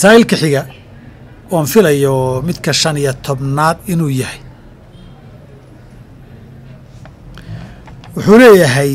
saa'ilka xiga oon filayo midka shan iyo tobnaad inuu yahay. Wuxuu leeyahay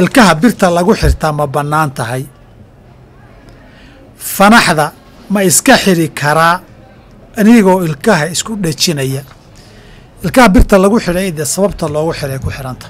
ilkaha birta lagu xirtaa ma bannaan tahay. Fanaxda ma iska xiri karaa anigoo ilkaha isku dhejinaya. Ilkaha birta lagu xidhay dee sababta loogu xidhay ku xidhanta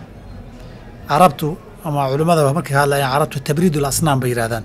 carabtu ama culimmada markay ka hadlayaan carabtu tabriidul asnaan bay yidhahdaan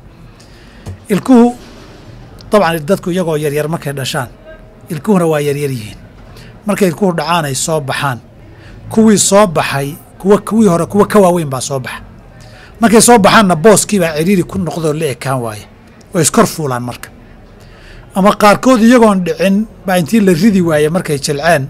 ilkuhu dabcan dadku iyagoo yaryar markay dhashaan ilkuhuna waa yaryar yihiin. Markay ilkuhu dhacaan ay soo baxaan. Kuwii soo baxay kuwa kuwii hore kuwa ka waaweyn baa soo baxa. Markay soo baxaanna booskii baa ciriiri ku noqdoo la ekaan waaye. Oo iskor fuulaan marka. Ama qaarkood iyagoon dhicin baa intii la ridi waaye markay jilceen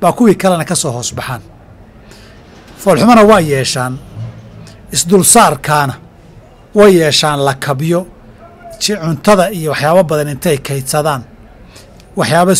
baa kuwii kalena ka soo hoos baxaan. Foolxumana waa yeeshaan isdulsaarkaana way yeeshaan lakabyo cuntada iyo waxyaabo badan intay kaydsadaan. Waxyaabo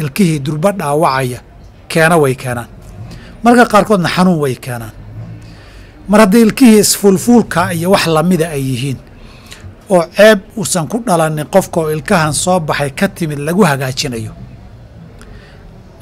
ilkihii durba dhaawacaya. Keena way keenaan. Marka qaarkoodna xanuun way keenaan. Mar haddii ilkihii isfuulfuulka iyo wax lamida ay yihiin oo ceeb uusan ku dhalanin qofkaoo ilkahan soo baxay ka timid lagu hagaajinayo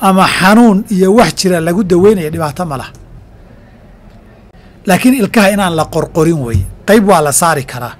ama xanuun iyo wax jira lagu daweynaya dhibaato ma laha. Laakiin ilkaha inaan la qorqorin weeye qayb waa la saari karaa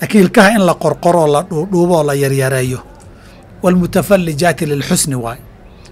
laakiin ilkaha in la qorqoroo la dhuudhuubo oo la yaryareeyo waalmutafallijaati lilxusni waay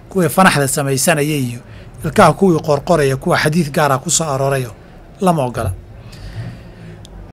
kuwii fanaxda samaysanaya iyo ilkaha kuwii qorqoraya kuwa xadiid gaara ku soo aroorayo lama ogola